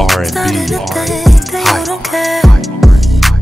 R&B, Starting to R&B, think that you don't care.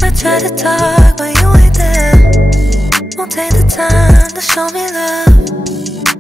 I try to talk, but you ain't there. Won't take the time to show me love.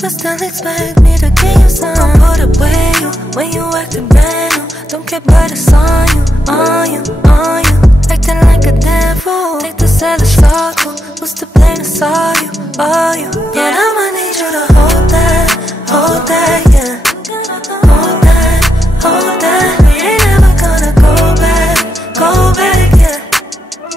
But still expect me to give you some. Don't put away you when you acting brand new. Don't care about it's on you, on you, on you. Acting like a damn fool. Take the all cool. What's the blame? It's all you, all you. But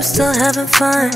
we're still having fun.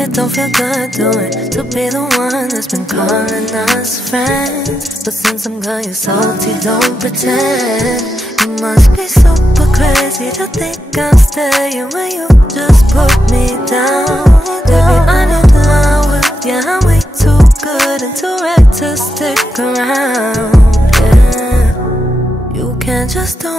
It don't feel good doing to be the one that's been calling us friends. But since I'm gone, you're salty, don't pretend. You must be super crazy to think I'm staying when you just put me down. Baby, I know my worth, yeah, I'm way too good and too red to stick around. Yeah. You can't just do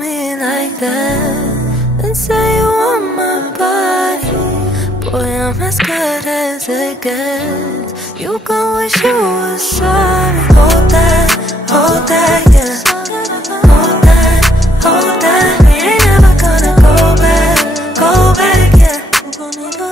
me like that and say Boy, I'm as good as it gets. You can wish you were sorry Hold that, hold that, yeah. Hold that, hold that. We ain't gonna go back, go back, yeah.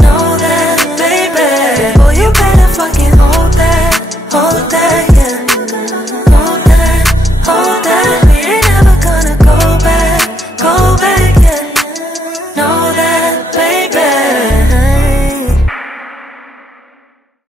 Know that, baby. Boy, you better fucking hold that, hold that,